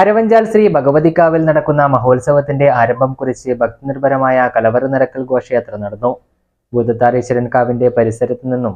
അരവഞ്ചാൽ ശ്രീ ഭഗവതിക്കാവിൽ നടക്കുന്ന മഹോത്സവത്തിന്റെ ആരംഭം കുറിച്ച് ഭക്തിനിർഭരമായ കലവറ നിരക്കൽ ഘോഷയാത്ര നടന്നു. ഭൂതത്താരേശ്വരൻ കാവിന്റെ പരിസരത്തു നിന്നും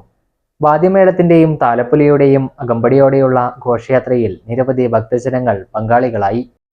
വാദ്യമേളത്തിന്റെയും താലപ്പൊലിയുടെയും അകമ്പടിയോടെയുള്ള ഘോഷയാത്രയിൽ നിരവധി ഭക്തജനങ്ങൾ പങ്കാളികളായി.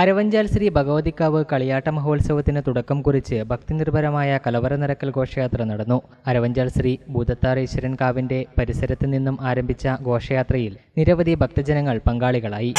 അരവഞ്ചാൽ ശ്രീ ഭഗവതിക്കാവ് കളിയാട്ട മഹോത്സവത്തിന് തുടക്കം കുറിച്ച് ഭക്തിനിർഭരമായ കലവറ നിരക്കൽ ഘോഷയാത്ര നടന്നു. അരവഞ്ചാൽ ശ്രീ ഭൂതത്താറേശ്വരൻ കാവിന്റെ പരിസരത്ത് നിന്നും ആരംഭിച്ച ഘോഷയാത്രയിൽ നിരവധി ഭക്തജനങ്ങൾ പങ്കാളികളായി.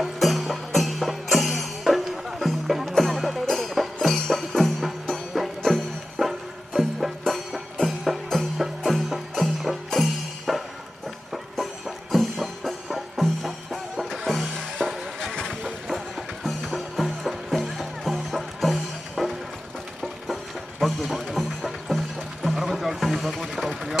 अरविंद श्री भगवती कौशल्या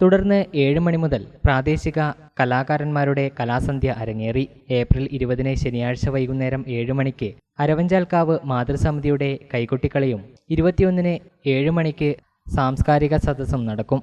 തുടർന്ന് ഏഴ് മണി മുതൽ പ്രാദേശിക കലാകാരന്മാരുടെ കലാസന്ധ്യ അരങ്ങേറി. ഏപ്രിൽ ഇരുപതിന് ശനിയാഴ്ച വൈകുന്നേരം ഏഴ് മണിക്ക് അരവഞ്ചാൽക്കാവ് മാതൃസമിതിയുടെ കൈകൊട്ടിക്കളിയും ഇരുപത്തിയൊന്നിന് ഏഴ് മണിക്ക് സാംസ്കാരിക സദസ്സും നടക്കും.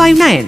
five nine